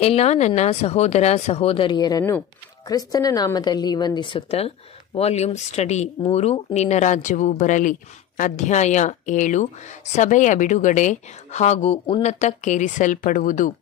ಎಲ್ಲ ನನ್ನ ಸಹೋದರ ಸಹೋದರಿಯರನ್ನು ಕ್ರಿಸ್ತನ ನಾಮದಲ್ಲಿ ವಂದಿಸುತ್ತಾ ವಾಲ್ಯೂಮ್ ಸ್ಟಡಿ ಮೂರು, ನಿನ್ನ ರಾಜ್ಯವು ಬರಲಿ. ಅಧ್ಯಾಯ ಏಳು, ಸಭೆಯ ಬಿಡುಗಡೆ ಹಾಗೂ ಉನ್ನತಕ್ಕೇರಿಸಲ್ಪಡುವುದು.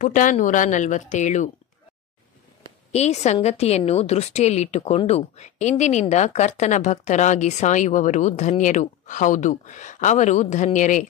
ಪುಟ ನೂರ ನಲವತ್ತೇಳು. ಈ ಸಂಗತಿಯನ್ನು ದೃಷ್ಟಿಯಲ್ಲಿಟ್ಟುಕೊಂಡು ಇಂದಿನಿಂದ ಕರ್ತನ ಭಕ್ತರಾಗಿ ಸಾಯುವವರು ಧನ್ಯರು. ಹೌದು, ಅವರು ಧನ್ಯರೇ.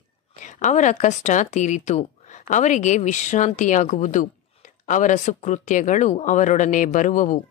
ಅವರ ಕಷ್ಟ ತೀರಿತು. ಅವರಿಗೆ ವಿಶ್ರಾಂತಿಯಾಗುವುದು. ಅವರ ಸುಕೃತ್ಯಗಳು ಅವರೊಡನೆ ಬರುವವು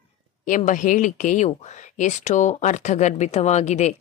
ಎಂಬ ಹೇಳಿಕೆಯು ಎಷ್ಟೋ ಅರ್ಥಗರ್ಭಿತವಾಗಿದೆ.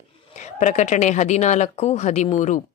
ಪ್ರಕಟಣೆ ಹದಿನಾಲ್ಕು, ಹದಿಮೂರು.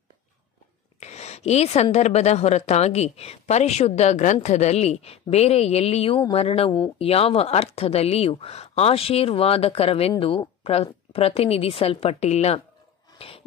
ಈ ಸಂದರ್ಭದ ಹೊರತಾಗಿ ಪರಿಶುದ್ಧ ಗ್ರಂಥದಲ್ಲಿ ಬೇರೆ ಎಲ್ಲಿಯೂ ಮರಣವು ಯಾವ ಅರ್ಥದಲ್ಲಿಯೂ ಆಶೀರ್ವಾದಕರವೆಂದು ಪ್ರ, ಪ್ರತಿನಿಧಿಸಲ್ಪಟ್ಟಿಲ್ಲ.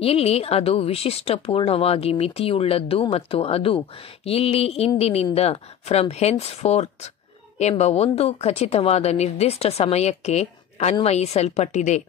ಇಲ್ಲಿ ಅದು ವಿಶಿಷ್ಟಪೂರ್ಣವಾಗಿ ಮಿತಿಯುಳ್ಳದ್ದು ಮತ್ತು ಅದು ಇಲ್ಲಿ ಇಂದಿನಿಂದ ಫ್ರಮ್ ಹೆನ್ಸ್ ಫೋರ್ತ್ ಎಂಬ ಒಂದು ಖಚಿತವಾದ ನಿರ್ದಿಷ್ಟ ಸಮಯಕ್ಕೆ ಅನ್ವಯಿಸಲ್ಪಟ್ಟಿದೆ.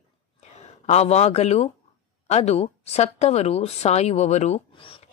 ಆವಾಗಲೂ ಅದು ಸತ್ತವರು, ಸಾಯುವವರು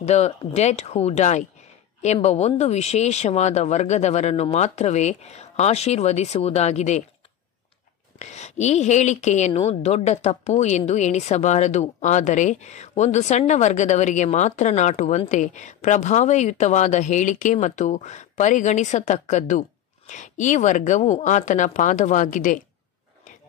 ದ ಡೆಡ್ ಹೂ ಡೈ ಎಂಬ ಒಂದು ವಿಶೇಷವಾದ ವರ್ಗದವರನ್ನು ಮಾತ್ರವೇ ಆಶೀರ್ವದಿಸುವುದಾಗಿದೆ. ಈ ಹೇಳಿಕೆಯನ್ನು ದೊಡ್ಡ ತಪ್ಪು ಎಂದು ಎಣಿಸಬಾರದು. ಆದರೆ ಒಂದು ಸಣ್ಣ ವರ್ಗದವರಿಗೆ ಮಾತ್ರ ನಾಟುವಂತೆ ಪ್ರಭಾವಯುತವಾದ ಹೇಳಿಕೆ ಮತ್ತು ಪರಿಗಣಿಸತಕ್ಕದ್ದು. ಈ ವರ್ಗವು ಆತನ ಪಾದವಾಗಿದೆ.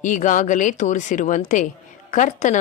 ಈಗಾಗಲೇ ತೋರಿಸಿರುವಂತೆ ಕರ್ತನ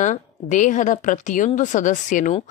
ದೇಹದ ಪ್ರತಿಯೊಂದು ಸದಸ್ಯನು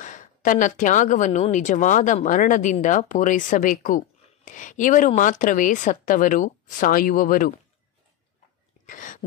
ತನ್ನ ತ್ಯಾಗವನ್ನು ನಿಜವಾದ ಮರಣದಿಂದ ಪೂರೈಸಬೇಕು. ಇವರು ಮಾತ್ರವೇ ಸತ್ತವರು, ಸಾಯುವವರು.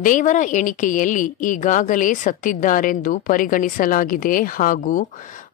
ದೇವರ ಎಣಿಕೆಯಲ್ಲಿ ಈಗಾಗಲೇ ಸತ್ತಿದ್ದಾರೆಂದು ಪರಿಗಣಿಸಲಾಗಿದೆ ಹಾಗೂ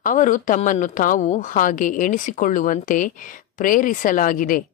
ಅವರು ತಮ್ಮನ್ನು ತಾವು ಹಾಗೆ ಎಣಿಸಿಕೊಳ್ಳುವಂತೆ ಪ್ರೇರಿಸಲಾಗಿದೆ.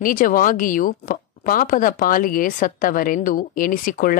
ನಿಜವಾಗಿಯೂ ಪಾಪದ ಪಾಲಿಗೆ ಸತ್ತವರೆಂದು ಎಣಿಸಿಕೊಳ್ಳ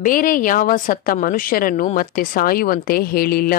ಬೇರೆ ಯಾವ ಸತ್ತ ಮನುಷ್ಯರನ್ನು ಮತ್ತೆ ಸಾಯುವಂತೆ ಹೇಳಿಲ್ಲ.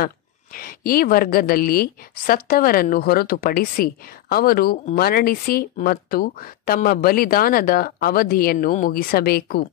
ಈ ವರ್ಗದಲ್ಲಿ ಸತ್ತವರನ್ನು ಹೊರತುಪಡಿಸಿ ಅವರು ಮರಣಿಸಿ ಮತ್ತು ತಮ್ಮ ಬಲಿದಾನದ ಅವಧಿಯನ್ನು ಮುಗಿಸಬೇಕು.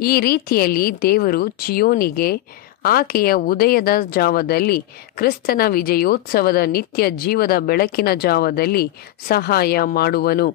ಈ ರೀತಿಯಲ್ಲಿ ದೇವರು ಚಿಯೋನಿಗೆ ಆಕೆಯ ಉದಯದ ಜಾವದಲ್ಲಿ, ಕ್ರಿಸ್ತನ ವಿಜಯೋತ್ಸವದ ನಿತ್ಯ ಜೀವದ ಬೆಳಕಿನ ಜಾವದಲ್ಲಿ ಸಹಾಯ ಮಾಡುವನು.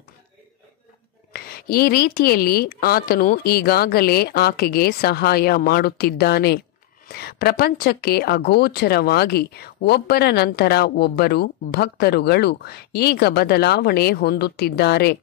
ಈ ರೀತಿಯಲ್ಲಿ ಆತನು ಈಗಾಗಲೇ ಆಕೆಗೆ ಸಹಾಯ ಮಾಡುತ್ತಿದ್ದಾನೆ. ಪ್ರಪಂಚಕ್ಕೆ ಅಗೋಚರವಾಗಿ ಒಬ್ಬರ ನಂತರ ಒಬ್ಬರು ಭಕ್ತರುಗಳು ಈಗ ಬದಲಾವಣೆ ಹೊಂದುತ್ತಿದ್ದಾರೆ.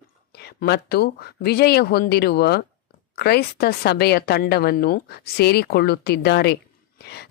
ಮತ್ತು ವಿಜಯ ಹೊಂದಿರುವ ಕ್ರೈಸ್ತ ಸಭೆಯ ತಂಡವನ್ನು ಸೇರಿಕೊಳ್ಳುತ್ತಿದ್ದಾರೆ.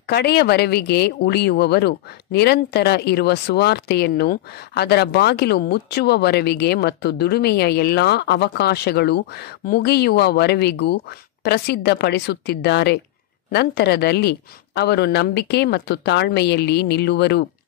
ಕಡೆಯವರೆವಿಗೆ ಉಳಿಯುವವರು ನಿರಂತರ ಇರುವ ಸುವಾರ್ತೆಯನ್ನು, ಅದರ ಬಾಗಿಲು ಮುಚ್ಚುವವರೆವಿಗೆ ಮತ್ತು ದುಡಿಮೆಯ ಎಲ್ಲಾ ಅವಕಾಶಗಳು ಮುಗಿಯುವ ವರವಿಗೂ ಪ್ರಸಿದ್ಧಪಡಿಸುತ್ತಿದ್ದಾರೆ. ನಂತರದಲ್ಲಿ ಅವರು ನಂಬಿಕೆ ಮತ್ತು ತಾಳ್ಮೆಯಲ್ಲಿ ನಿಲ್ಲುವರು.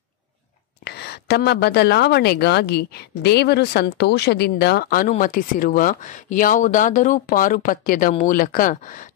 ತಮ್ಮ ಬದಲಾವಣೆಗಾಗಿ ದೇವರು ಸಂತೋಷದಿಂದ ಅನುಮತಿಸಿರುವ ಯಾವುದಾದರೂ ಪಾರುಪತ್ಯದ ಮೂಲಕ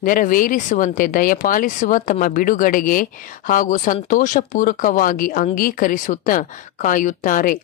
ನೆರವೇರಿಸುವಂತೆ ದಯಪಾಲಿಸುವ ತಮ್ಮ ಬಿಡುಗಡೆಗೆ ಹಾಗೂ ಸಂತೋಷಪೂರ್ವಕವಾಗಿ ಅಂಗೀಕರಿಸುತ್ತಾ ಕಾಯುತ್ತಾರೆ.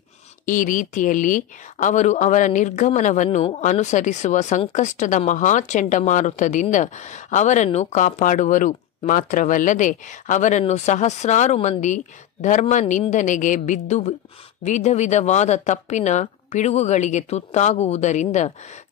ಈ ರೀತಿಯಲ್ಲಿ ಅವರು ಅವರ ನಿರ್ಗಮನವನ್ನು ಅನುಸರಿಸುವ ಸಂಕಷ್ಟದ ಮಹಾ ಚಂಡಮಾರುತದಿಂದ ಅವರನ್ನು ಕಾಪಾಡುವರು. ಮಾತ್ರವಲ್ಲದೆ ಅವರನ್ನು ಸಹಸ್ರಾರು ಮಂದಿ ಧರ್ಮ ನಿಂದನೆಗೆ ಬಿದ್ದು ವಿಧ ವಿಧವಾದ ತಪ್ಪಿನ ಪಿಡುಗುಗಳಿಗೆ ತುತ್ತಾಗುವುದರಿಂದ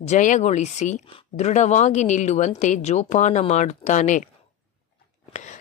ಜಯಗೊಳಿಸಿ ದೃಢವಾಗಿ ನಿಲ್ಲುವಂತೆ ಜೋಪಾನ ಮಾಡುತ್ತಾನೆ.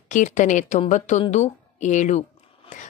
ಕೀರ್ತನೆ ತೊಂಬತ್ತೊಂದು ಏಳು.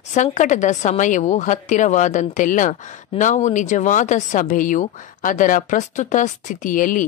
ಸಂಕಟದ ಸಮಯವು ಹತ್ತಿರವಾದಂತೆಲ್ಲ ನಾವು ನಿಜವಾದ ಸಭೆಯು ಅದರ ಪ್ರಸ್ತುತ ಸ್ಥಿತಿಯಲ್ಲಿ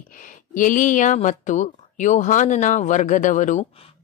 ಎಲಿಯ ಮತ್ತು ಯೋಹಾನನ ವರ್ಗದವರು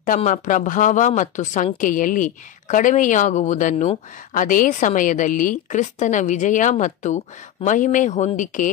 ತಮ್ಮ ಪ್ರಭಾವ ಮತ್ತು ಸಂಖ್ಯೆಯಲ್ಲಿ ಕಡಿಮೆಯಾಗುವುದನ್ನು ಅದೇ ಸಮಯದಲ್ಲಿ ಕ್ರಿಸ್ತನ ವಿಜಯ ಮತ್ತು ಮಹಿಮೆ ಹೊಂದಿಕೆ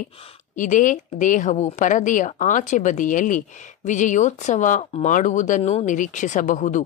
ಇದೇ ದೇಹವು ಪರದೆಯ ಆಚೆ ಬದಿಯಲ್ಲಿ ವಿಜಯೋತ್ಸವ ಮಾಡುವುದನ್ನು ನಿರೀಕ್ಷಿಸಬಹುದು.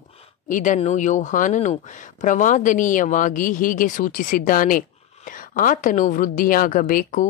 ಇದನ್ನು ಯೋಹಾನನು ಪ್ರವಾದನೀಯವಾಗಿ ಹೀಗೆ ಸೂಚಿಸಿದ್ದಾನೆ, ಆತನು ವೃದ್ಧಿಯಾಗಬೇಕು,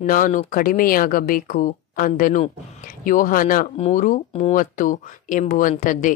ನಾನು ಕಡಿಮೆಯಾಗಬೇಕು ಅಂದನು. ಯೋಹಾನ ಮೂರು ಮೂವತ್ತು ಎಂಬುವಂಥದ್ದೇ.